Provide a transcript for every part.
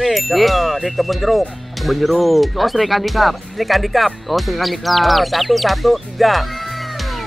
Trik, Di? heeh, di kebun jeruk. Kebun jeruk. Oh, Sri Handicap. Ini handicap. Oh, Eh, Handicap. satu satu tiga.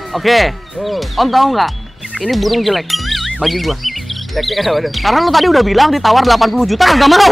Oke. Hmm. Om tahu nggak? Ini burung jelek bagi gua. Jeleknya kenapa tuh? Karena lu tadi udah bilang ditawar 80 juta nggak mau.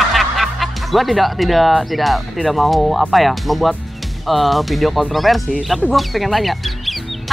gua tidak tidak tidak tidak mau apa ya membuat eh, video kontroversi, tapi gua pengen tanya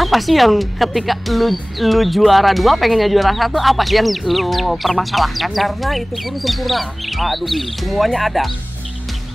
apa sih yang ketika lu lu juara dua pengennya juara satu apa sih yang lu permasalahkan? Karena itu burung sempurna. Aduh, Bi, semuanya ada.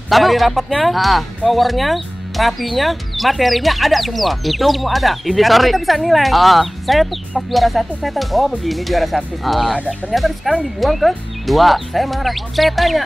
Tapi Dari rapatnya, ah, powernya, rapinya, materinya ada semua. Itu- semua ada. ini Karena sorry. kita bisa nilai. ah, Saya tuh pas juara satu, saya tahu oh begini juara satu semuanya Ah. ada. Ternyata sekarang dibuang ke dua. Saya marah. Saya tanya,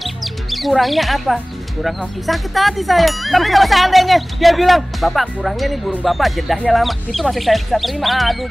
kurangnya apa? Kurang hoki. Sakit hati saya. Tapi kalau seandainya dia bilang, Bapak kurangnya nih burung Bapak jedahnya lama. Itu masih saya bisa terima. Aduh,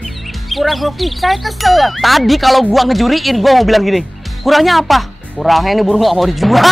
kurang hoki. Saya kesel lah. Tadi kalau gua ngejuriin, gua mau bilang gini, kurangnya apa? Kurangnya ini burung nggak mau dijual.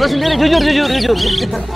lu sendiri jujur jujur jujur.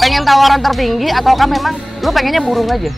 Pengen tawaran tertinggi ataukah memang lu pengennya burung aja?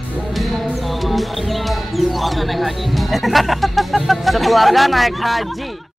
Sekeluarga naik haji.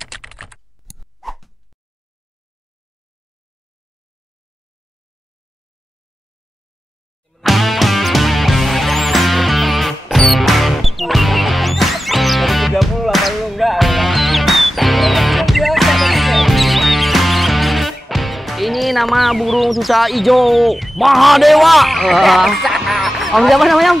Nama burung cuca hijau Mahadewa. Wah. Om siapa namanya? Om?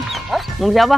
Om siapa?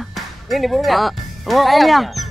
Ini burungnya. Ah, oh. Om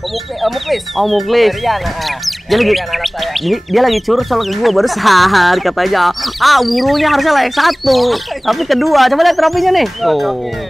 Muklis. Om Muklis. Om Muklis. Rian, ah. Dia lagi- anak saya. Jadi dia lagi curcol ke gua baru sehari katanya ah burunya harusnya layak satu tapi kedua coba lihat trofinya nih tuh Iya.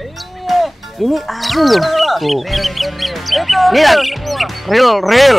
ini asli loh tuh itu real. Itu Ini real real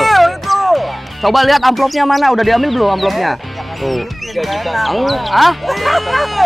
coba lihat amplopnya mana udah diambil belum amplopnya tuh Tiga. Ang- ah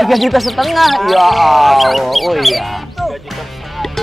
tiga juta setengah ya Allah oh iya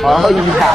oh iya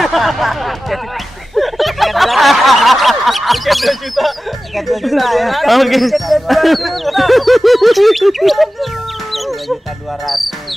Tiga juta. Tiga juta ya. oke Dua juta dua ratus.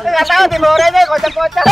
Enggak tahu timorenya kocak-kocak.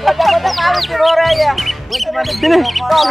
Kocak-kocak habis timorenya. Sini. Sini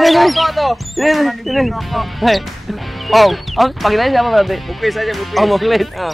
sini. Tuh. sini sini. Hei. Om. Om panggil aja siapa berarti? Bukis aja bukis. om Muklis Ah,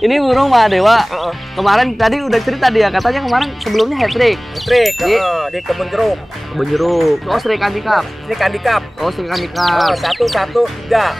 ini burung Mahadewa ah, ah. kemarin tadi udah cerita dia. Katanya kemarin sebelumnya hat trick Trik, Di- ah, di kebun jeruk. kebun jeruk. Oh Sri Handicap Ini handicap. oh Sri Ah, Handicap satu satu tiga.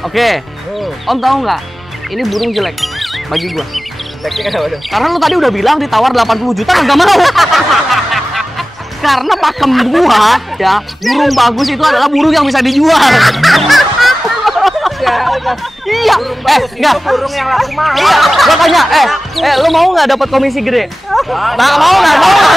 oke. Hmm. om tahu nggak? Ini burung jelek. Bagi gua. Jeleknya kenapa tuh? karena lu tadi udah bilang ditawar 80 juta nggak mau karena pakem gua ya burung bagus itu adalah burung yang bisa dijual iya eh nggak burung yang laku mahal. iya gua tanya eh eh lu mau nggak dapat komisi gede nggak mau nggak mau nggak?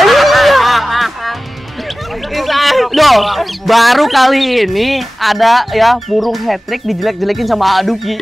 iya baru kali ini ada ya burung hat trick dijelek-jelekin sama Aduki.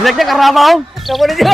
Jeleknya karena apa, Om? Kamu dijual.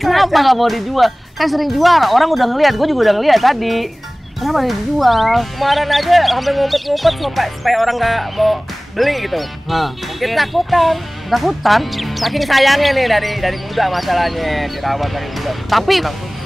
Kenapa nggak mau dijual? Kan sering juara, orang udah ngeliat, gue juga udah ngeliat tadi. Kenapa nggak dijual? Kemarin aja sampai ngumpet-ngumpet supaya, supaya orang nggak mau beli gitu. Nah, Mungkin takutan. ketakutan. Saking sayangnya nih dari dari muda masalahnya dirawat dari muda. Tapi,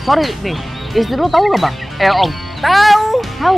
sorry nih, istri lu tahu nggak bang? Eh om, tahu, tahu.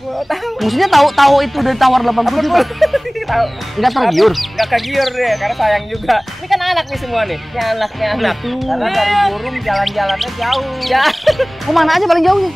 Gua tahu. Maksudnya tahu tahu itu udah tawar 80 juta. tahu. Nggak tergiur. Nggak kegiur deh, karena sayang juga. Ini kan anak nih semua nih. Ini anaknya anak. Karena dari burung jalan-jalannya jauh. Ya, Ke mana aja paling jauhnya?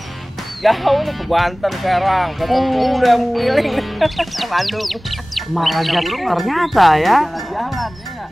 jauh nih ke Banten, Serang, ke Oh. udah keliling. Bandung. Marajat ternyata ya.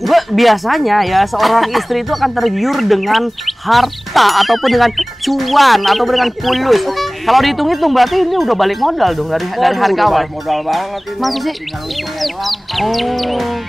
Gue biasanya ya seorang istri itu akan tergiur dengan harta ataupun dengan cuan ataupun dengan fulus. Kalau dihitung-hitung berarti ini udah balik modal dong dari dari harga awal. balik modal banget ini. Masa sih? Tinggal untungnya doang. Oh.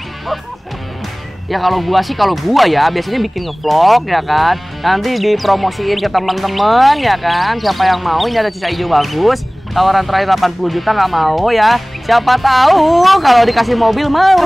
Ya kalau gua sih kalau gua ya biasanya bikin ngevlog ya kan. Nanti dipromosiin ke teman-teman ya kan. Siapa yang mau ini ada sisa hijau bagus. Tawaran terakhir 80 juta nggak mau ya. Siapa tahu kalau dikasih mobil mau.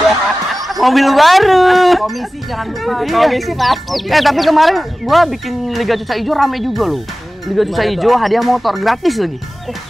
mobil baru. Komisi jangan lupa. Iya. Komisi pasti. Eh tapi kemarin gua bikin Liga Cuca Hijau rame juga loh. Liga Gimana Hijau hadiah motor gratis lagi.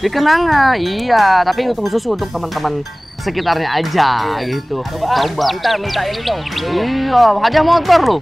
Di kenanga. Iya, tapi untuk khusus untuk teman-teman sekitarnya aja gitu. Coba. Minta minta ini dong. Iya, hadiah motor loh.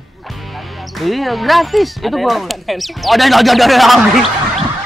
Iya, gratis. itu Ada gua. ada yang- Oh, ada lagi, ada lagi.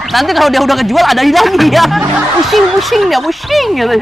Nanti kalau dia udah kejual ada lagi ya. Pusing, pusing dia, pusing gitu.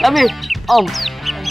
Tapi Om,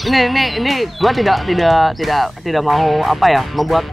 ini ini ini gua tidak tidak tidak tidak mau apa ya membuat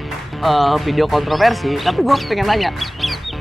eh, video kontroversi, tapi gua pengen tanya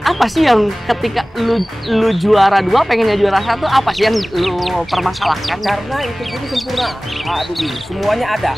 apa sih yang ketika lu lu juara dua pengennya juara satu apa sih yang lu permasalahkan? karena itu ini sempurna. Aduh Bi, semuanya ada.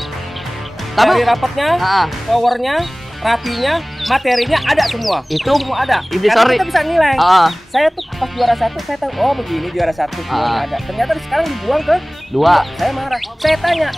Tapi dari rapatnya ah, powernya rapinya materinya ada semua. Itu? Semua ada. Ini Karena sorry. kita bisa nilai. Ah, saya tuh pas juara satu saya tahu oh begini juara satu semuanya ada. Ternyata sekarang dibuang ke dua. saya marah. Saya tanya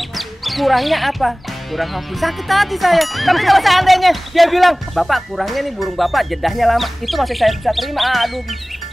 kurangnya apa kurang hoki sakit hati saya tapi kalau seandainya dia bilang bapak kurangnya nih burung bapak jedahnya lama itu masih saya bisa terima aduh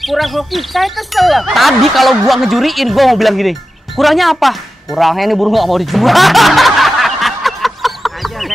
kurang hoki saya kesel lah Tadi kalau gua ngejuriin gua mau bilang gini, kurangnya apa? Kurangnya ini burung nggak mau dijual.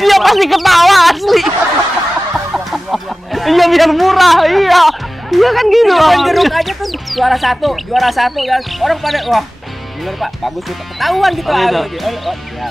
Dia pasti ketawa asli. Iya biar murah, iya. Iya kan gitu. Depan jeruk aja tuh juara satu juara satu ya orang pada wah bener pak bagus juga ketahuan gitu Oh, gitu. oh, oh, ya.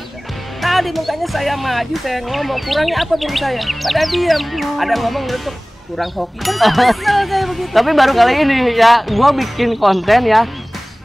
Tadi makanya saya maju saya ngomong kurangnya apa burung saya? Pada diam. Ada yang ngomong untuk kurang hoki. Kan saya begitu. Tapi baru kali ini ya, gua bikin konten ya,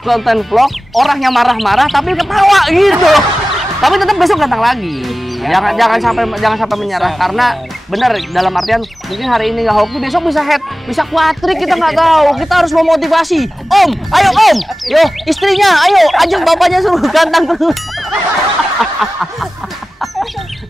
konten vlog, orangnya marah-marah tapi ketawa gitu. tapi tetap besok datang lagi. Jangan jangan sampai jangan sampai menyerah Bisa, karena benar dalam artian mungkin hari ini nggak hoki besok bisa head bisa kuatrik kita nggak tahu. Kita harus memotivasi. Om ayo om. Yo istrinya ayo ajak bapaknya suruh gantang terus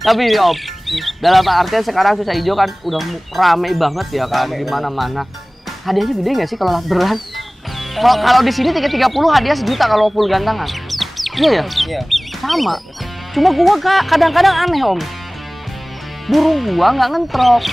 tapi ini om dalam artian sekarang susah hijau kan udah rame banget ya kan di mana-mana hadiahnya gede nggak sih kalau beran kalau kalau di sini tiga tiga puluh hadiah sejuta kalau full gantangan iya ya? Iya. sama. Cuma gua ka- kadang-kadang aneh om. Burung gua nggak ngentrok.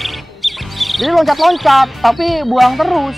Jadi loncat-loncat tapi buang terus.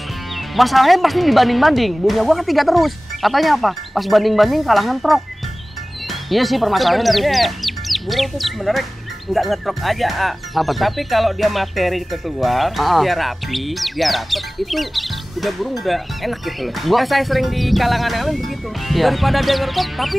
Masalahnya pasti dibanding-banding. Burungnya gua ketiga terus. Katanya apa? Pas banding-banding kalah ngentrok. Iya sih permasalahannya sebenarnya burung tuh sebenarnya nggak ngetrok aja A. apa tuh tapi kalau dia materi keluar Ah. dia rapi dia rapet itu udah burung udah enak gitu loh Gua- Ya, saya sering di kalangan yang lain begitu Iya. daripada dia ngetrok tapi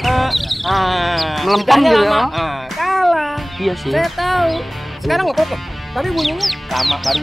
eh, ah, Melempem gitu lama, ya. ah, kalah iya sih saya tahu sekarang ngetrok loh tapi bunyinya lama baru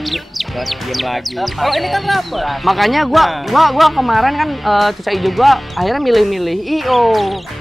diem lagi kalau ini kan rapet makanya gua Nah. gua gua kemarin kan eh, cuca hijau gua akhirnya milih-milih io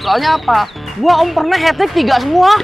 soalnya apa gua om pernah hat trick tiga semua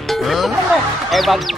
eh bagus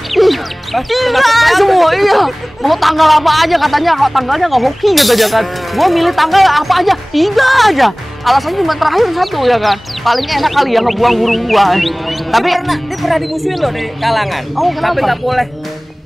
Tiga semua, iya. Mau tanggal apa aja katanya, kalau tanggalnya nggak hoki gitu aja kan. Gua milih tanggal apa aja, tiga aja. Alasannya cuma terakhir satu ya kan. Paling enak kali ya ngebuang burung gua. Tapi tapi pernah dia pernah dimusuhin loh di kalangan Oh, kenapa? tapi nggak boleh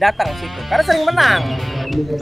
datang ke situ karena sering menang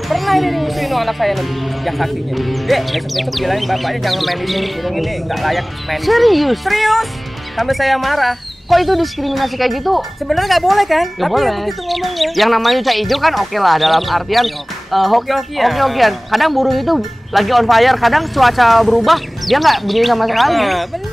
pernah ini dimusuhin anak saya nanti sejak saksinya dek besok besok bilangin bapaknya jangan main di sini burung ini nggak layak main di sini." serius, serius sampai saya marah kok itu diskriminasi kayak gitu? sebenarnya nggak boleh kan Nggak tapi ya boleh. begitu ngomongnya Yang namanya cuca hijau kan oke lah dalam artian eh, hoki Hoki-hokian. hoki-hokian. Kadang burung itu lagi on fire, kadang cuaca berubah dia nggak bunyi sama sekali. nah, bener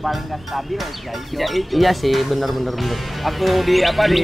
paling nggak stabil ya hijau. Ya, itu. Iya sih, bener bener bener. aku di apa di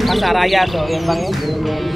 pasar raya tuh ya bang ya.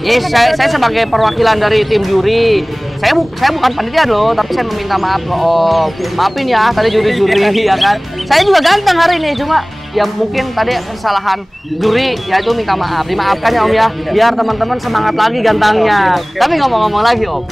Yes, saya, saya sebagai perwakilan dari tim juri. Saya bu, saya bukan panitia loh, tapi saya meminta maaf ke Om. Maafin ya tadi juri-juri ya kan. Saya juga ganteng hari ini, cuma ya mungkin tadi kesalahan juri ya itu minta maaf. Dimaafkan ya Om ya, biar teman-teman semangat lagi gantangnya. Tapi ngomong-ngomong lagi Om,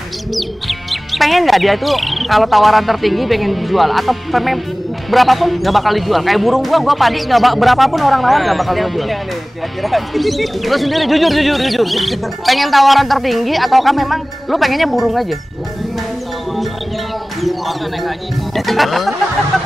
pengen nggak dia itu kalau tawaran tertinggi pengen dijual atau pengen berapapun nggak bakal dijual kayak burung gua gua padi nggak ba- berapapun orang nawar nggak bakal Dia gua jual punya nih kira-kira Lu sendiri jujur jujur jujur. Pengen tawaran tertinggi ataukah memang lu pengennya burung aja?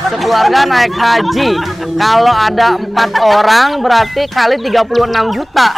Sekeluarga naik haji. Kalau ada empat orang berarti kali 36 juta.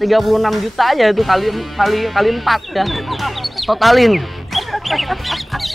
36 juta aja itu kali kali kali empat ya. Totalin.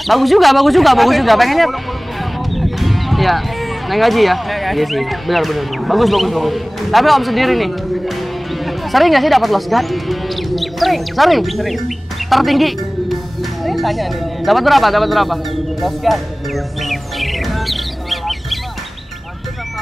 Bagus juga, bagus juga, bagus juga. Pengennya Ya, naik haji ya. Iya sih, benar benar. Bagus bagus bagus. Tapi Om sendiri nih, sering nggak sih dapat lost guard? sering Sering. sering Tertinggi Ini tanya nih dapat berapa? Dapat berapa? Oscar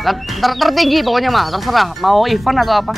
Ter- ter- tertinggi pokoknya mah, terserah. Mau event atau apa?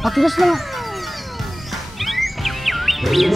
Satu setengah.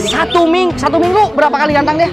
Satu minggu, satu minggu berapa kali gantang dia?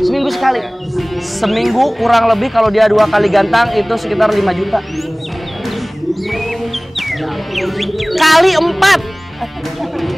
Seminggu sekali. Seminggu kurang lebih kalau dia dua kali gantang itu sekitar 5 juta. Kali empat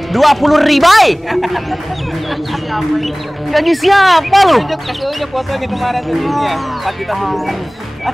Dua puluh ribai. Gaji siapa lu? Kasih aja fotonya kemarin tuh dia. Pas kita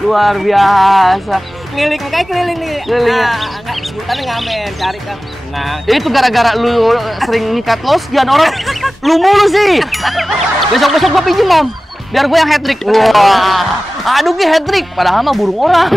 Luar biasa. keliling kayak keliling nih. Keliling, ya. Nah, enggak sebutannya ngamen cari kan. Nah, Itu gara-gara lu sering nikat los jangan orang lu mulu sih. Besok-besok gua pinjem om. Biar gue yang hat trick. Wah, aduh gue hat trick. Padahal mah burung orang.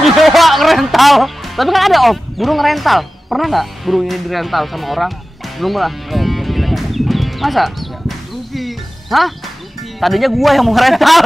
Nyewa rental. Tapi kan ada om, burung rental. Pernah nggak burung ini dirental sama orang? Belum pernah. Masa? Rugi. Hah? Tadinya gua yang mau rental.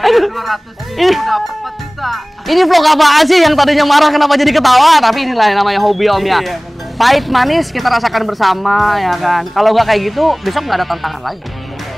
Bayar 200 Ini- ribu dapat 4 juta. ini vlog apaan sih yang tadinya marah kenapa jadi ketawa? Tapi inilah yang namanya hobi om ya. Iya, benar. Pahit manis kita rasakan bersama ya kan. Kalau nggak kayak gitu besok nggak ada tantangan lagi.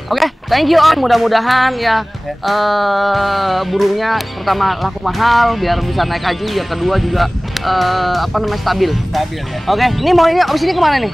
Oke, thank you Om. Mudah-mudahan ya eh, burungnya pertama laku mahal biar bisa naik haji. Yang kedua juga eh, apa namanya stabil. Stabil ya. Oke, ini mau ini abis ini ke mana nih?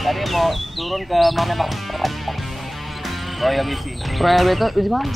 Tadi mau turun ke mana Pak? Royal Misi. Royal Beto di mana?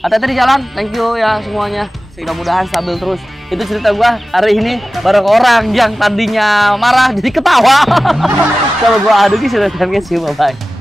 Hati-hati di jalan. Thank you ya semuanya. Mudah-mudahan stabil terus. Itu cerita gua hari ini bareng orang yang tadinya marah jadi ketawa. Kalau gua aduh sudah terima kasih bye bye.